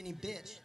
skinny bitch.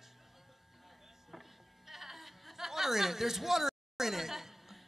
There's water in it. There's water in it.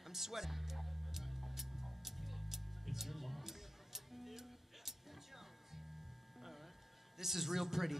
I'm sweating. It's your loss. This is real pretty.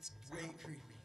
It's great, creepy.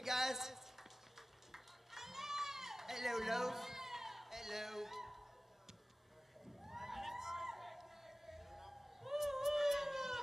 Hey guys. Hello, love. Hello.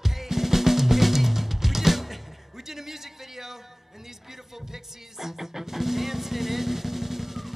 Hey, we did, a, we did a music video, and these beautiful pixies danced in it.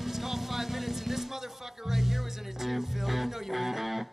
It's called Five Minutes, and this motherfucker right here was in it too, Phil. You know you were in it.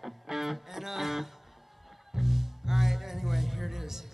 And, uh, alright, anyway, here it is.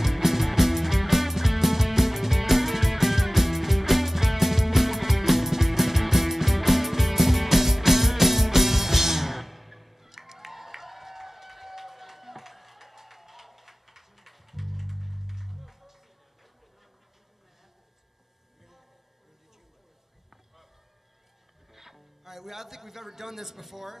We, I don't think we've ever done this before,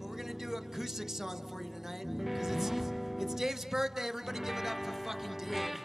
but we're gonna do an acoustic song for you tonight because it's it's Dave's birthday. Everybody, give it up for fucking Dave.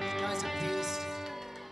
This guy's a beast,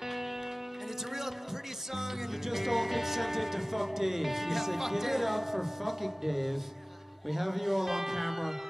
and it's a real pretty song. You And just all consented to fuck Dave. You Yeah, said, give Dave." it up for fucking Dave. We have you all on camera.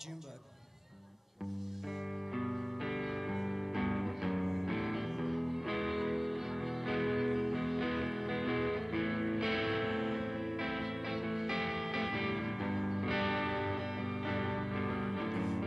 Junebug.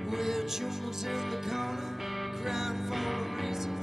Well, Junebug's in the corner, crying for no reason.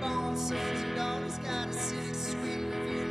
Born sons and daughters got a six sweet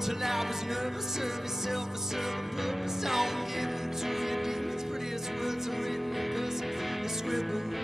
till I was nervous, serve yourself for certain purpose. Don't give in to your demons, prettiest words are written in person. They're scribbled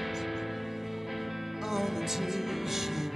on a t-shirt.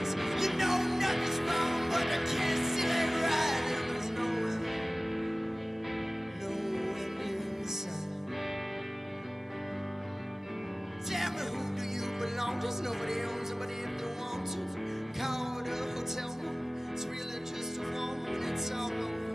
nobody owns somebody if they want to. Call a hotel room. It's really just a woman. It's all over.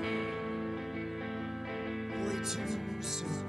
Way too soon.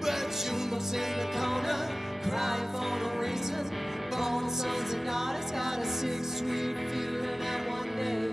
But you must in the corner, crying for no reason. Born sons and daughters got a sick, sweet feeling that one day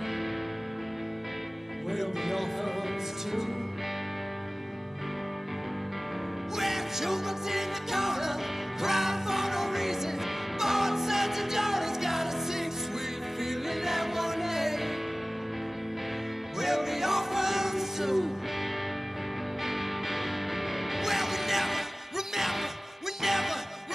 we'll be orphans too. Well, Junebug's in the corner,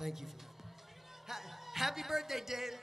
Thank you for that. Ha- happy birthday, Dave.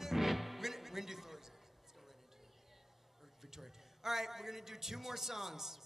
We're gonna, do. Let's go right into it. Or Victoria. All right, we're gonna do two more songs.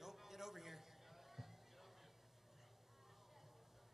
Nope, get over here.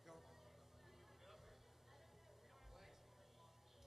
Go.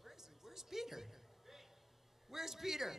Where is he? Where's Peter? Where's Peter?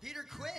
Peter quit.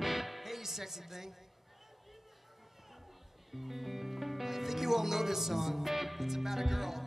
Hey, you sexy thing. I think you all know this song. It's about a girl.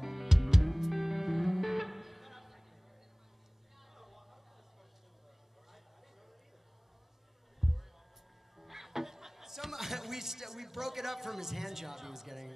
Some, we, st- we broke it up from his hand job he was getting.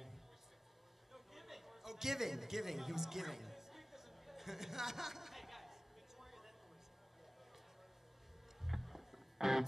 Oh, giving, giving. He was giving. Mm.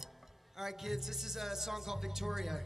All right, kids, this is a song called Victoria.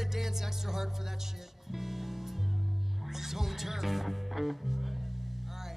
to dance extra hard for that shit. This is home turf. Alright.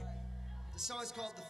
The song is called the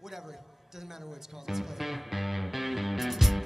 whatever. Doesn't matter what it's called. Let's play it.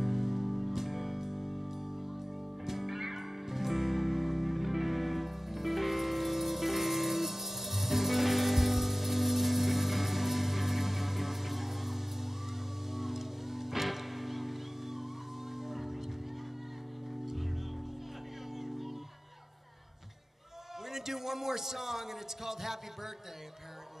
Do one more song, and it's called Happy Birthday, apparently.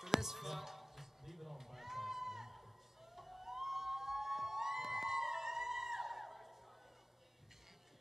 For this fuck. Just leave it on bypass. man.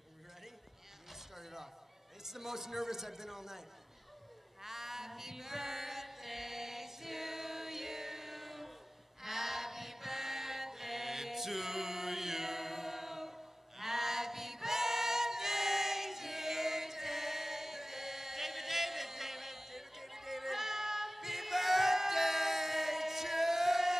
Are we ready? Gonna start it off. It's the most nervous I've been all night.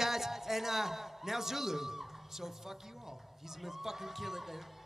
Guys. And uh, now Xulu. So fuck you all. He's gonna fucking kill it, dude.